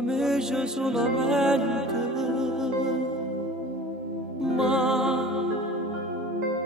amici solamente, ma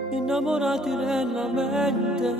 innamorati nella mente.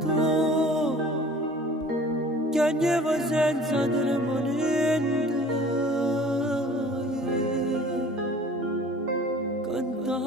Tu piangevo senza dire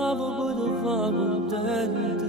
cantavo per far contento.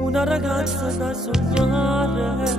una ragazza da sognare.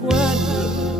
Quello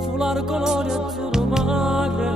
fu l'arcolore azzurro mare.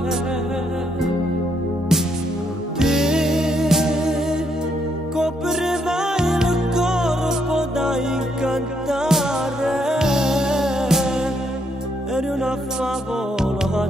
Ti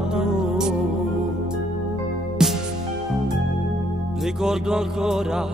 tu. Ricordo ancora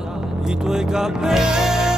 i tuoi capelli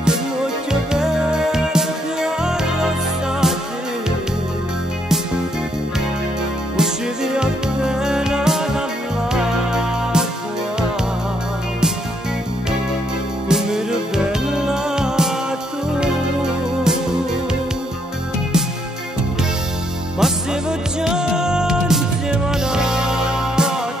حسب الجد مناطق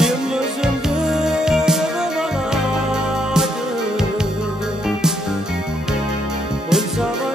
يمزن بمناطق والزمان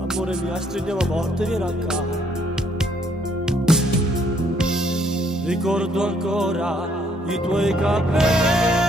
amore mio stringiamo morte vieni a casa ricordo ancora i tuoi capelli